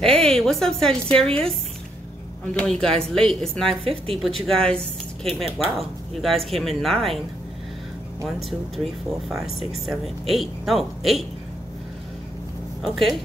Hey, what's up, Sagittarius? I'm doing you guys late. It's 9.50, but you guys came in, wow, you guys came in 9. 1, 2, 3, 4, 5, 6, 7, 8. No, 8. Okay.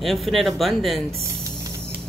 Infinite abundance.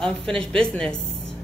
Unfinished business.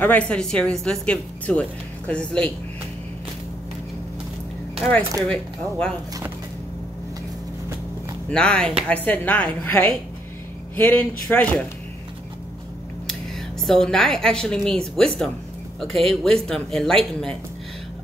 All right, Sagittarius, let's get to it because it's late. All right, Spirit. Oh, wow. Nine. I said nine, right? Hidden treasure. So nine actually means wisdom. Okay, wisdom, enlightenment.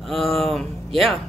Um, yeah.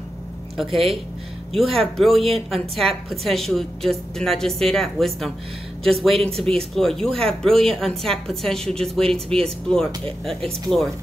Okay. You have brilliant, untapped potential. Just did not just say that? Wisdom. Just waiting to be explored. You have brilliant, untapped potential just waiting to be explored. Uh, explored.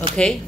Okay?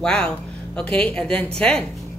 Wow. Okay, and then 10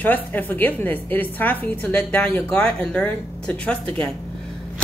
trust and forgiveness. It is time for you to let down your guard and learn to trust again.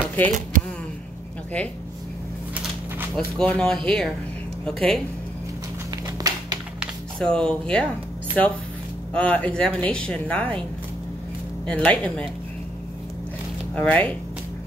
Okay? Mm, okay? What's going on here? Okay? So, yeah. Self uh, examination, nine. Enlightenment. All right?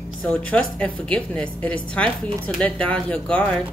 So, trust and forgiveness. It is time for you to let down your guard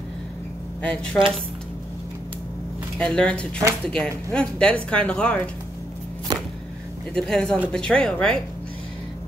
and trust and learn to trust again. that is kind of hard. It depends on the betrayal, right?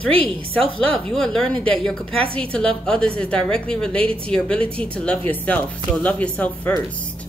Three, self love. You are learning that your capacity to love others is directly related to your ability to love yourself. So love yourself first.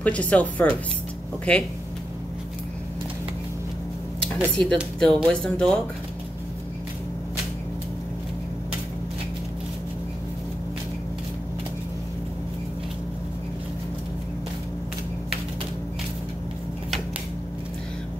Put yourself first, okay? Let's see the, the wisdom dog.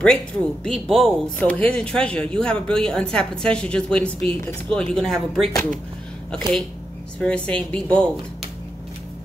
Breakthrough. Be bold. So hidden treasure. You have a brilliant untapped potential just waiting to be explored. You're gonna have a breakthrough. Okay? Spirit saying be bold.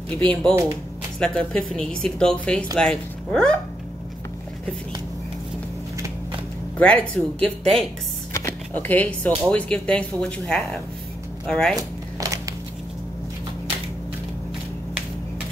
You're being bold. It's like an epiphany. You see the dog face? Like epiphany. Gratitude. Give thanks. Okay? So always give thanks for what you have. All right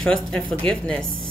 trust and forgiveness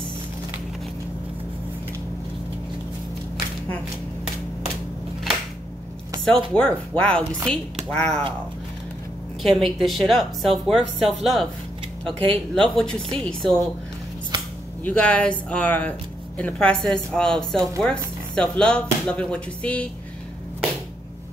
Self-worth. Wow, you see? Wow. Can't make this shit up. Self-worth, self-love. Okay? Love what you see. So you guys are in the process of self-worth, self-love, loving what you see.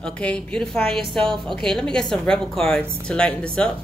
Okay, beautify yourself. Okay, let me get some rebel cards to lighten this up.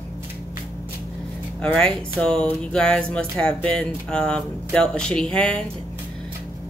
All right, so you guys must have been um, dealt a shitty hand,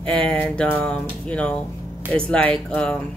and um, you know it's like um,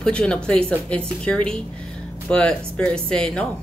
put you in a place of insecurity, but Spirit is saying no.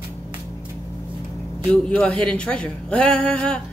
You you are hidden treasure.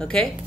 okay.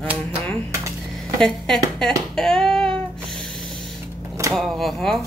Mm-hmm. uh-huh.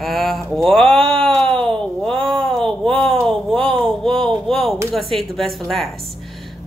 Uh, whoa, whoa, whoa, whoa, whoa, whoa. We're going to save the best for last.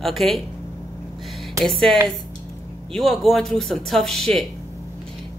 Okay? It says, You are going through some tough shit.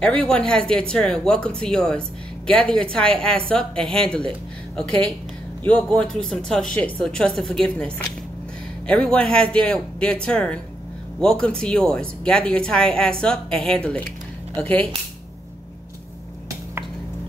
Everyone has their turn. Welcome to yours. Gather your tired ass up and handle it. Okay? You are going through some tough shit, so trust and forgiveness. Everyone has their, their turn. Welcome to yours. Gather your tired ass up and handle it. Okay?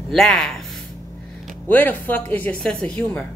Laugh. Where the fuck is your sense of humor?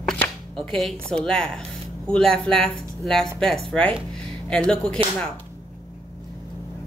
Okay? So laugh. Who laugh laughs laughs best, right? And look what came out.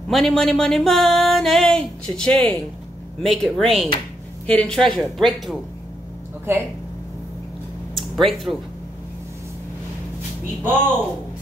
Money, money, money, money. Cha-ching. Make it rain. Hidden treasure. Breakthrough. Okay? Breakthrough. Be bold.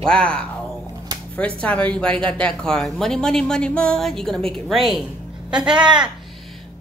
Wow. First time anybody got that card. Money, money, money, money. You're going to make it rain.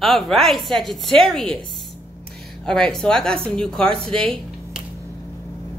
All right, Sagittarius. All right, so I got some new cards today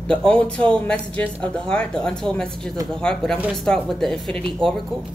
the untold messages of the heart, the untold messages of the heart. But I'm going to start with the Infinity Oracle.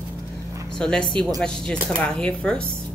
So let's see what messages come out here first.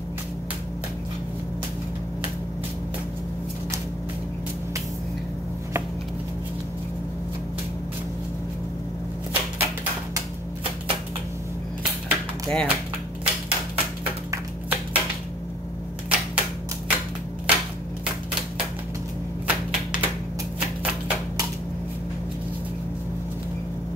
Damn.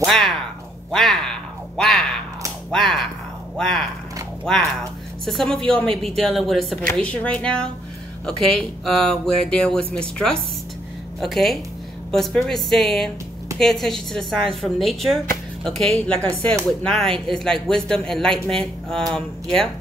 Wow, wow, wow, wow, wow, wow. So some of y'all may be dealing with a separation right now, okay, uh, where there was mistrust, okay? But Spirit is saying, pay attention to the signs from nature, okay? Like I said, with nine, is like wisdom, enlightenment, um, yeah,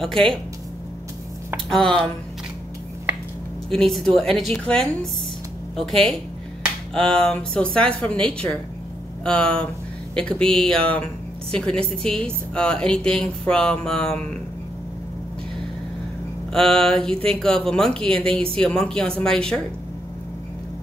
okay? Um, you need to do an energy cleanse, okay? Um, so signs from nature. Um, it could be um, synchronicities, uh, anything from um, uh, you think of a monkey and then you see a monkey on somebody's shirt.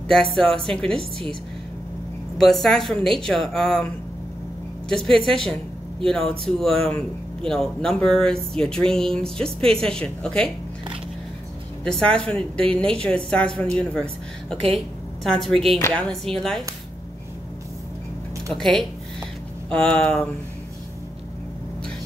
That's uh, synchronicities. But signs from nature, um, just pay attention, you know, to um, you know numbers, your dreams. Just pay attention, okay? The signs from the nature is signs from the universe. Okay, time to regain balance in your life. Okay, um,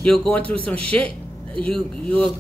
you're going through some shit. You you're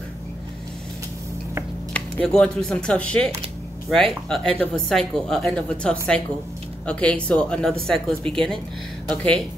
you're going through some tough shit, right? A end of a cycle, a end of a tough cycle. Okay, so another cycle is beginning. Okay,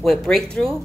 with breakthrough,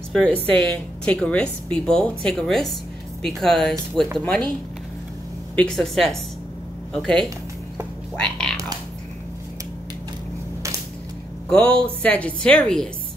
spirit is saying take a risk, be bold, take a risk, because with the money big success. Okay? Wow. Go Sagittarius.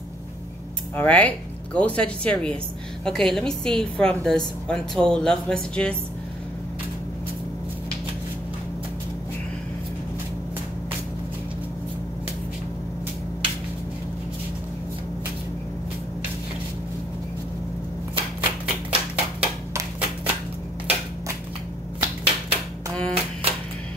All right? Go Sagittarius. Okay, let me see from this untold love messages.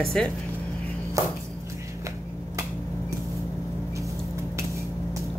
That's it.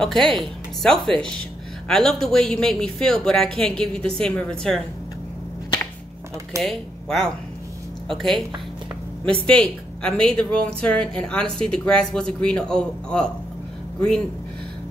Okay, selfish. I love the way you make me feel, but I can't give you the same in return. Okay, wow. Okay, mistake. I made the wrong turn, and honestly, the grass wasn't greener. Oh, uh, green.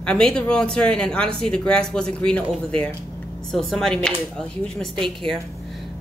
I made the wrong turn, and honestly, the grass wasn't greener over there. So somebody made a huge mistake here.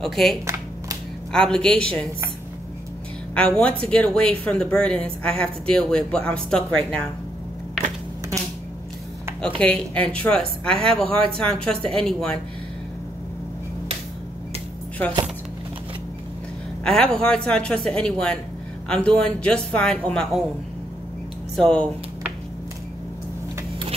Okay, obligations. I want to get away from the burdens I have to deal with, but I'm stuck right now. Okay, and trust. I have a hard time trusting anyone. Trust. I have a hard time trusting anyone. I'm doing just fine on my own. So,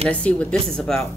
let's see what this is about.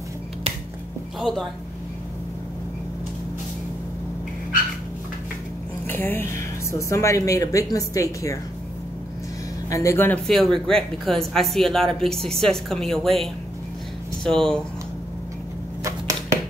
Hold on. Okay. So somebody made a big mistake here. And they're going to feel regret because I see a lot of big success coming your way. So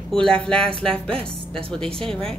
who laughed last, laughed best. That's what they say, right?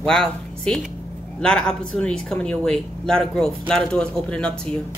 Wow. See? A lot of opportunities coming your way. A lot of growth. A lot of doors opening up to you.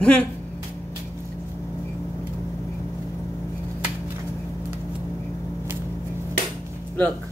Look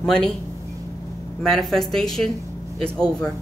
money manifestation is over.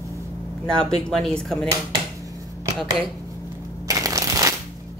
Now big money is coming in. Okay?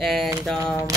And um,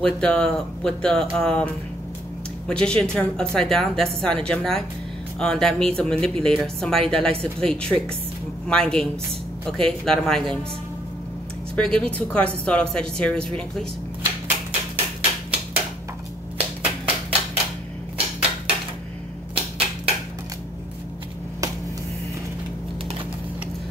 with the with the um, magician turned upside down, that's the sign of Gemini. Um, that means a manipulator, somebody that likes to play tricks, mind games. Okay, a lot of mind games. Spirit, give me two cards to start off Sagittarius reading, please.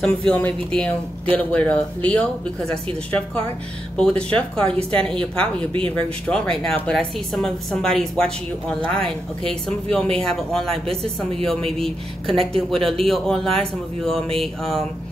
Some of y'all may be dealing, dealing with a Leo because I see the strength card. But with the strength card, you're standing in your power. You're being very strong right now. But I see some of somebody is watching you online. Okay, some of y'all may have an online business. Some of y'all may be connecting with a Leo online. Some of y'all may um,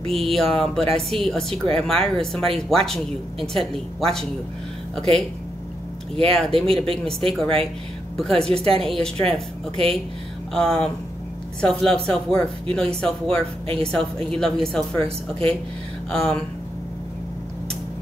be. Um, but I see a secret admirer. Somebody's watching you intently, watching you. Okay, yeah, they made a big mistake. All right, because you're standing in your strength. Okay. Um, self love, self worth. You know your self worth and yourself, and you love yourself first. Okay. Um,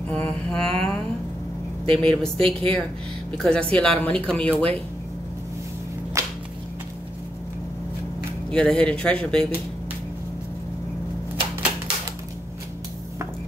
mm-hmm. They made a mistake here because I see a lot of money coming your way. You're the hidden treasure, baby.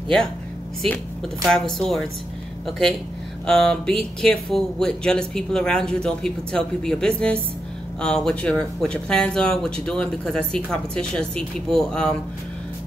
Yeah. See, with the five of swords. Okay. Um, be careful with jealous people around you. Don't people tell people your business, uh, what your what your plans are, what you're doing. Because I see competition. I see people, um,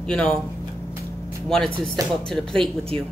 you know, wanted to step up to the plate with you.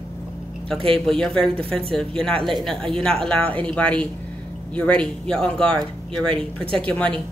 Okay, but you're very defensive. You're not letting. Uh, you're not allowing anybody. You're ready. You're on guard. You're ready. Protect your money.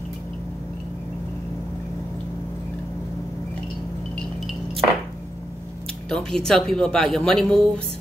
Don't you tell people about your money moves.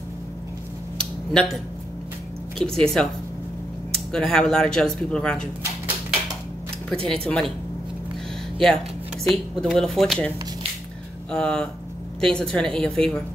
Nothing. Keep it to yourself. Gonna have a lot of jealous people around you. Pertaining to money. Yeah. See, with the Wheel of Fortune, uh, things are turning in your favor.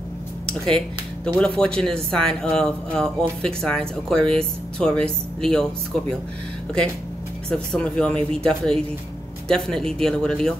Okay? The Wheel of Fortune is a sign of uh, all fixed signs Aquarius, Taurus, Leo, Scorpio. Okay? So some of y'all may be definitely definitely dealing with a Leo.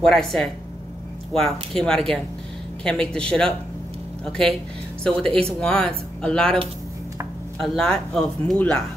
What I said. Wow, came out again. Can't make this shit up. Okay? So with the Ace of Wands, a lot of a lot of moolah,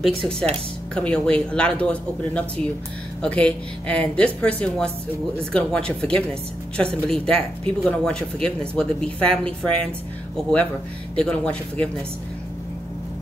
big success coming your way. A lot of doors opening up to you. Okay? And this person wants is gonna want your forgiveness. Trust and believe that. People are gonna want your forgiveness, whether it be family, friends, or whoever. They're gonna want your forgiveness.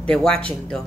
They're watching though.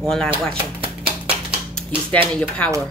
Online watching. You stand in your power.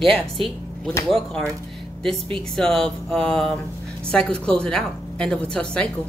Yeah, see? With the world card, this speaks of um, cycles closing out, end of a tough cycle.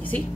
You see?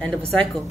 End of a cycle.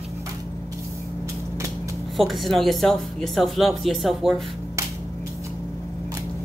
Focusing on yourself, your self love, your self worth.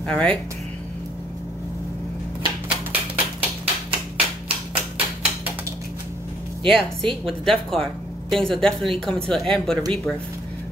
All right? Yeah, see, with the death card, things are definitely coming to an end, but a rebirth.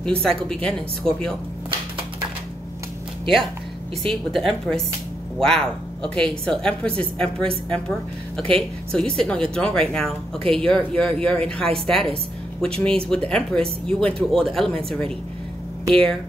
New cycle beginning, Scorpio. Yeah, you see, with the Empress, wow. Okay, so Empress is Empress, Emperor. Okay, so you're sitting on your throne right now. Okay, you're you're you're in high status, which means with the Empress, you went through all the elements already: air,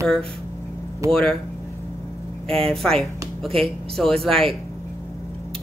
earth, water, and fire. Okay, so it's like,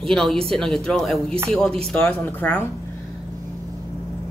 you know, you're sitting on your throne, and you see all these stars on the crown,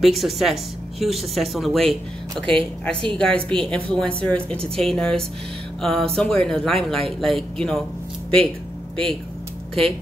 big success, huge success on the way. Okay, I see you guys being influencers, entertainers, uh, somewhere in the limelight, like you know, big, big. Okay.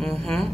Mm-hmm.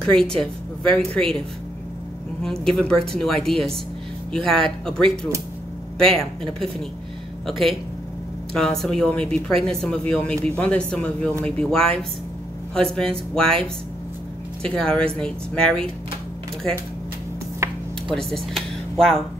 Creative, very creative. Mm-hmm. Giving birth to new ideas. You had a breakthrough. Bam, an epiphany. Okay. Uh, some of you all may be pregnant. Some of you all may be mothers. Some of you all may be wives, husbands, wives. Take it it resonates. Married. Okay. What is this? Wow.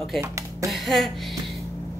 Okay.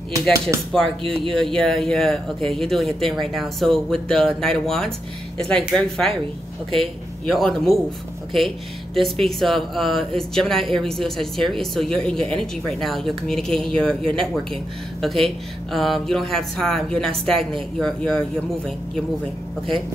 you got your spark. You, you, yeah, yeah. Okay, you're doing your thing right now. So with the Knight of Wands, it's like very fiery. Okay, you're on the move. Okay, this speaks of uh, is Gemini, Aries, Leo, Sagittarius. So you're in your energy right now. You're communicating. You're you're networking. Okay, um, you don't have time. You're not stagnant. You're you're you're moving. You're moving. Okay,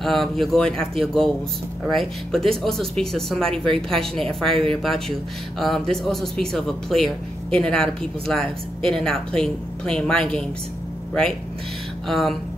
um, you're going after your goals. All right. But this also speaks of somebody very passionate and fiery about you. Um, this also speaks of a player in and out of people's lives, in and out playing playing mind games. Right. Um,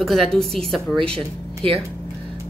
because I do see separation here.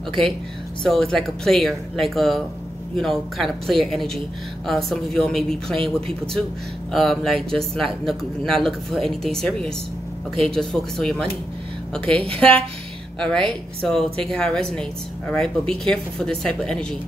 Okay, so it's like a player, like a you know kind of player energy. Uh, some of you all may be playing with people too, um, like just not not looking for anything serious. Okay, just focus on your money. Okay, all right. So take it how it resonates. All right, but be careful for this type of energy.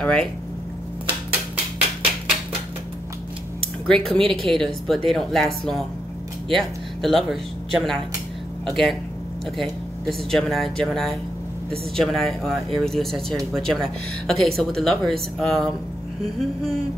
All right. Great communicators, but they don't last long. Yeah, the lovers, Gemini. Again, okay. This is Gemini, Gemini, this is Gemini, uh, Aries, Leo, Sagittarius, but Gemini. Okay, so with the lovers, um,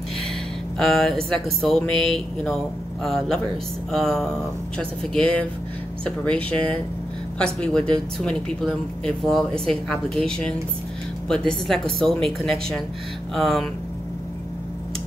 uh, it's like a soulmate, you know, uh, lovers, um, trust and forgive, separation, possibly with too many people involved. It says obligations, but this is like a soulmate connection. Um,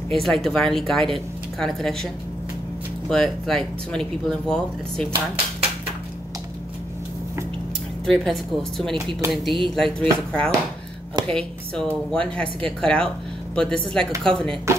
it's like divinely guided kind of connection, but like too many people involved at the same time. Three of Pentacles, too many people indeed, like three is a crowd. Okay, so one has to get cut out, but this is like a covenant.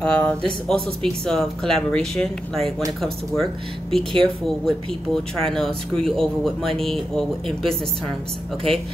Uh, this also speaks of collaboration, like when it comes to work. Be careful with people trying to screw you over with money or in business terms, okay?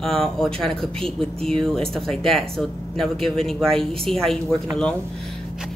Uh, or trying to compete with you and stuff like that. So never give anybody, you see how you working alone,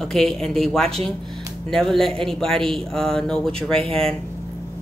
okay, and they watching. Never let anybody uh, know what your right hand.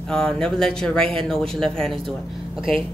Uh, never let your right hand know what your left hand is doing. Okay,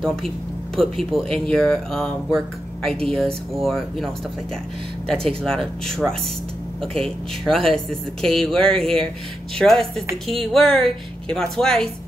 don't pe- put people in your um, work ideas or you know stuff like that. That takes a lot of trust. Okay, trust is the key word here. Trust is the key word. Came out twice.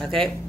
Okay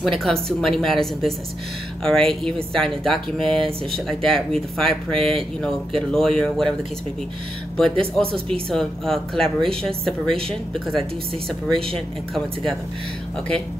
when it comes to money matters in business. All right, even signing documents and shit like that, read the fine print, you know, get a lawyer, whatever the case may be. But this also speaks of uh, collaboration, separation, because I do see separation and coming together. Okay,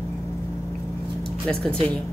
let's continue.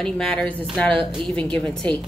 Money matters. It's not a even give and take.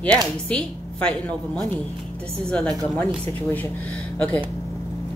Yeah, you see, fighting over money. This is a, like a money situation. Okay,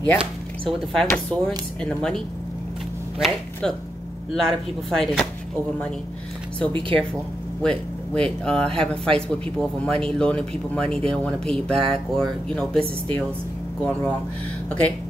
yeah. So with the five of swords and the money, right? Look, a lot of people fighting over money. So be careful with with uh, having fights with people over money, loaning people money they don't want to pay you back, or you know business deals going wrong. Okay.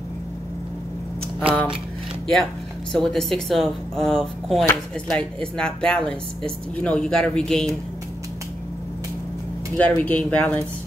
Um, yeah so with the six of, of coins, it's like it's not balanced. It's you know you got to regain. You got to regain balance,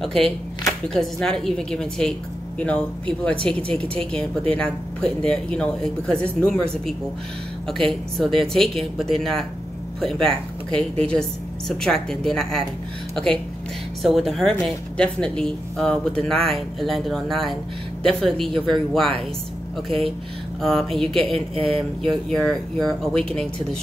okay? Because it's not an even give and take. You know, people are taking, taking, taking, but they're not putting their, you know, because it's numerous of people, okay? So they're taking, but they're not putting back, okay? They just subtracting, they're not adding, okay? So with the hermit, definitely, uh, with the nine, it landed on nine, definitely you're very wise, okay? Um, and you're getting um, you're you're you're awakening to this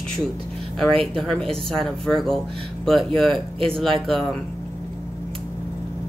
truth all right? The hermit is a sign of virgo but you're is like um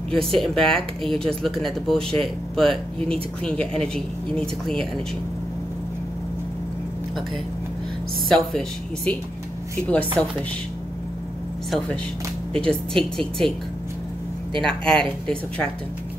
you're sitting back and you're just looking at the bullshit but you need to clean your energy. You need to clean your energy. Okay? Selfish. You see? People are selfish. Selfish. They just take take take. They're not adding. They're subtracting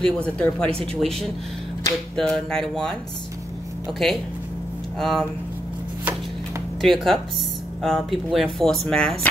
possibly it was a third party situation with the Knight of Wands. Okay. Um, Three of Cups. Uh, people wearing false mask.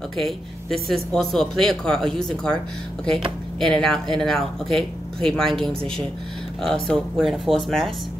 Okay. This is also a player card, a using card. Okay. In and out, in and out. Okay. Play mind games and shit. Uh, so wearing a false mask.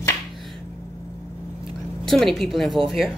Too many people involved here.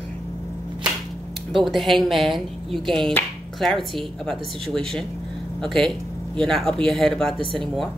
But with the hangman, you gain clarity about the situation. Okay. You're not up in your head about this anymore.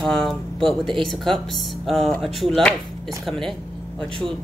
Um, but with the Ace of Cups, uh, a true love is coming in. A true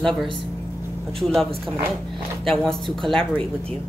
lovers, a true love is coming in that wants to collaborate with you.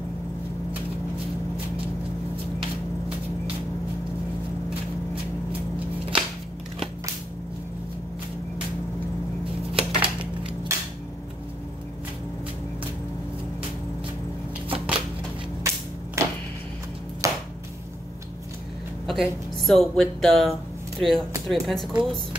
Okay, so with the Three of, Three of Pentacles.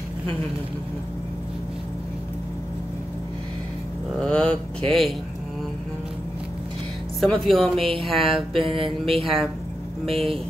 okay. Mm-hmm. Some of y'all may have been, may have, may,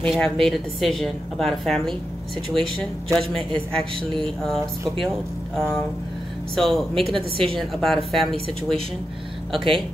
may have made a decision about a family situation. Judgment is actually uh, Scorpio. Um, so making a decision about a family situation. Okay.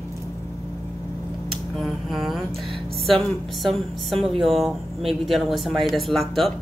Mm-hmm some some some of y'all may be dealing with somebody that's locked up.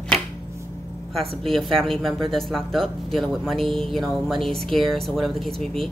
Possibly a family member that's locked up dealing with money you know money is scarce or whatever the case may be.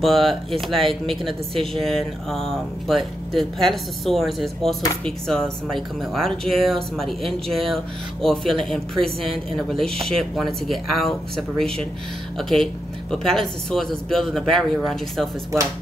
But it's like making a decision um, but the palace of swords is also speaks of somebody coming out of jail somebody in jail or feeling imprisoned in a relationship wanting to get out separation okay? But palace of swords is building a barrier around yourself as well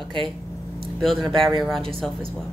okay? Building a barrier around yourself as well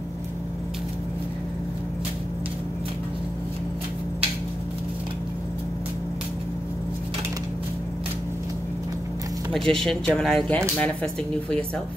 Magician, Gemini again, manifesting new for yourself.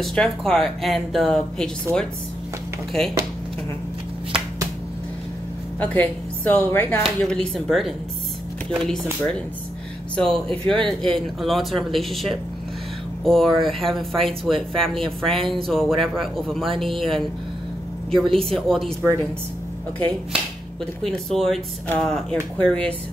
The Strength card and the Page of Swords, okay. Mm-hmm. Okay, so right now you're releasing burdens. You're releasing burdens. So if you're in a long-term relationship or having fights with family and friends or whatever over money and you're releasing all these burdens, okay? With the Queen of Swords, uh, Aquarius,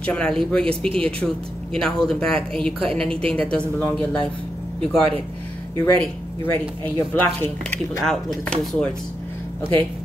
Gemini, Libra, you're speaking your truth. You're not holding back and you're cutting anything that doesn't belong in your life. You guard it. You're ready. You're ready. And you're blocking people out with the Two of Swords. Okay?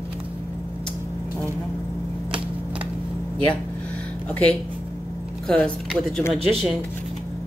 Mm-hmm. Yeah. Okay? Because with the Magician,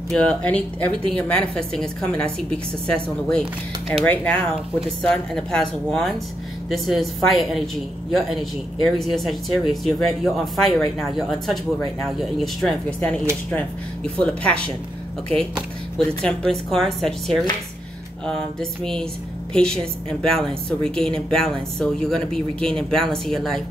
your any everything you're manifesting is coming. I see big success on the way. And right now, with the Sun and the Palace of Wands, this is fire energy, your energy. Aries, your Sagittarius. You're re- you're on fire right now. You're untouchable right now. You're in your strength. You're standing in your strength. You're full of passion. Okay? With the Temperance card, Sagittarius, um, this means patience and balance. So regaining balance. So you're going to be regaining balance in your life.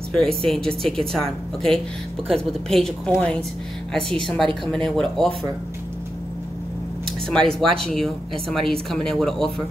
Spirit is saying just take your time. Okay? Because with the Page of Coins, I see somebody coming in with an offer. Somebody's watching you and somebody is coming in with an offer.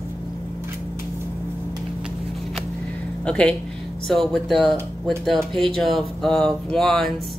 Okay, so with the with the page of of wands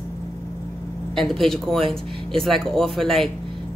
and the page of coins, it's like an offer like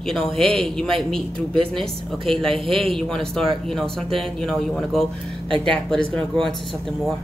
you know, hey, you might meet through business, okay? Like, hey, you want to start, you know, something, you know, you want to go like that, but it's going to grow into something more.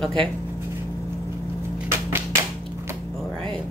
Okay? All right.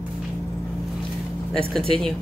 Let's continue.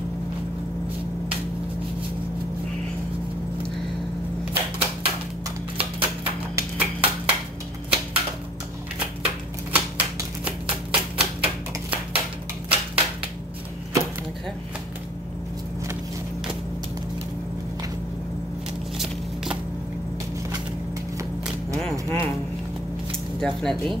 Definitely.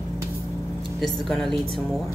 This is going to lead to more.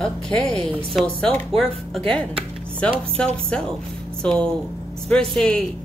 Okay, so self-worth again. Self, self, self. So spirit say,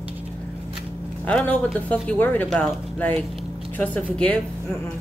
I don't know what the fuck you're worried about. Like, trust and forgive. Mm -mm.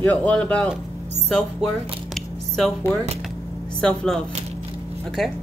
You're all about self-worth, self-worth, self-love. Okay?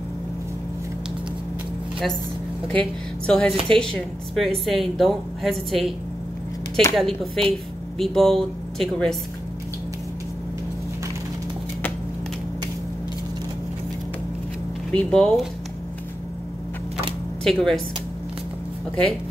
That's, okay? So hesitation, spirit is saying, don't hesitate Take that leap of faith. Be bold. Take a risk. Be bold. Take a risk. Okay?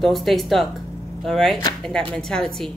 Don't stay stuck. All right? In that mentality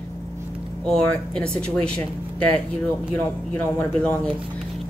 or in a situation that you don't you don't you don't want to belong in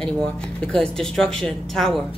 anymore because destruction tower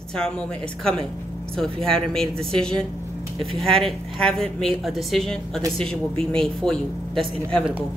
the tower moment is coming so if you haven't made a decision if you hadn't haven't made a decision, a decision will be made for you. That's inevitable.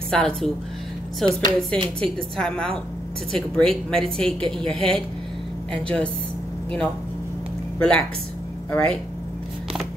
Solitude. So Spirit saying take this time out to take a break, meditate, get in your head, and just, you know, relax. All right?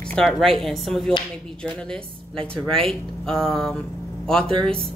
Start writing. Some of you all may be journalists, like to write, um, authors,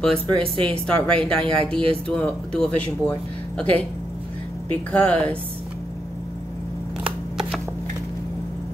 but Spirit is saying start writing down your ideas, do a, do a vision board. Okay? Because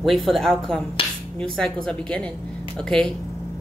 Wait for the outcome. New cycles are beginning. Okay?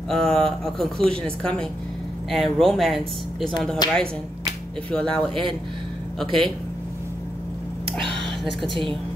Uh, a conclusion is coming. And romance is on the horizon if you allow it in. Okay? Let's continue.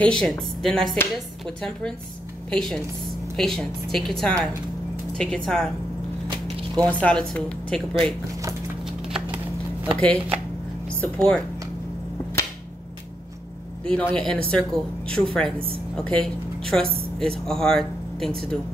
Patience. Didn't I say this with temperance? Patience. Patience. Take your time. Take your time. Go in solitude. Take a break. Okay? Support. Lean on your inner circle. True friends. Okay? Trust is a hard thing to do.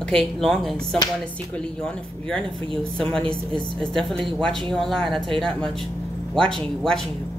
Okay? Longing. Someone is secretly yearning, for you. Someone is, is, is definitely watching you online. I'll tell you that much. Watching you. Watching you.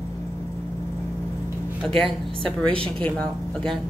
Again, separation came out. Again.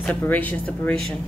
Separation, separation.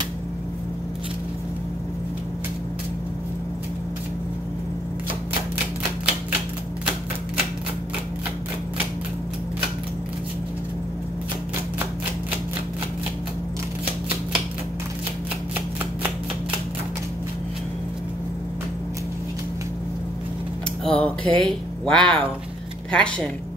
Okay, wow. Passion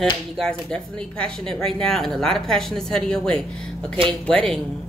you guys are definitely passionate right now, and a lot of passion is heading your way. Okay. Wedding.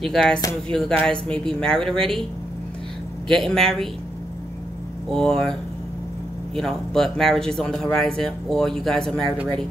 You guys, some of you guys may be married already, getting married, or you know, but marriage is on the horizon, or you guys are married already.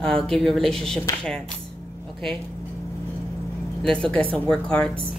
Uh, give your relationship a chance. Okay. Let's look at some work cards.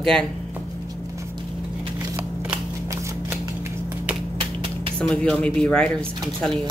Again, some of you all may be writers. I'm telling you,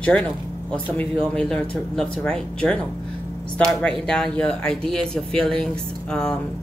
journal. Or some of you all may learn to love to write. Journal. Start writing down your ideas, your feelings. Um,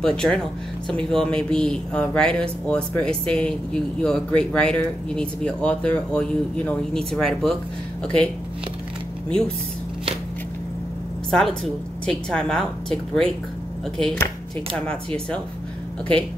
but journal. Some of you all may be uh, writers, or spirit is saying you you're a great writer. You need to be an author, or you you know you need to write a book. Okay, muse, solitude. Take time out. Take a break. Okay, Take time out to yourself. Okay?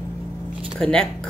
Connect.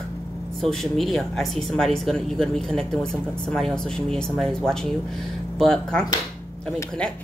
Social media. I see somebody's gonna you're gonna be connecting with some somebody on social media, somebody's watching you. But conquer. I mean connect.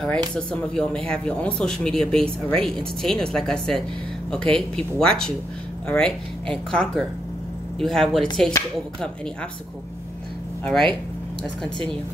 Alright, so some of y'all may have your own social media base already. Entertainers, like I said. Okay, people watch you. Alright? And conquer. You have what it takes to overcome any obstacle. Alright? Let's continue.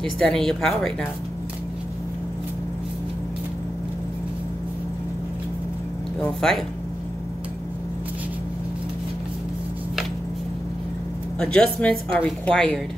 You're standing in your power right now. You're on fire. Adjustments are required.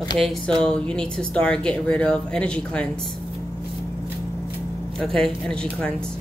Okay, so you need to start getting rid of energy cleanse. Okay, energy cleanse.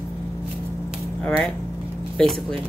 All right, basically.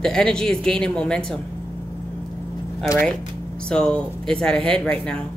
The energy is gaining momentum. All right, so it's at a head right now.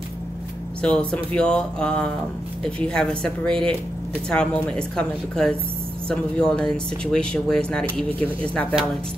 So some of y'all, um, if you haven't separated, the tower moment is coming because some of y'all are in a situation where it's not even given, it's not balanced.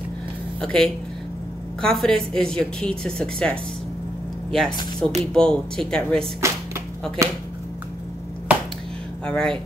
Okay, confidence is your key to success. Yes, so be bold, take that risk. Okay. All right,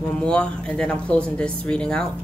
one more, and then I'm closing this reading out.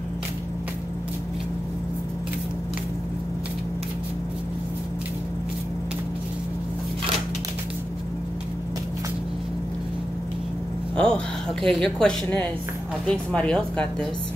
Oh, okay. Your question is, I think somebody else got this.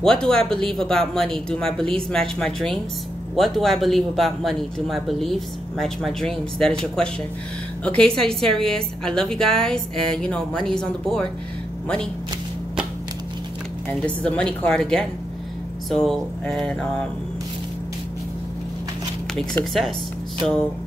What do I believe about money? Do my beliefs match my dreams? What do I believe about money? Do my beliefs match my dreams? That is your question. Okay, Sagittarius, I love you guys. And, you know, money is on the board. Money. And this is a money card again. So, and, um, big success. So,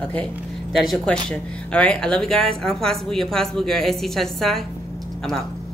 okay. That is your question. All right. I love you guys. I'm possible. You're possible. Girl, SC. I'm out.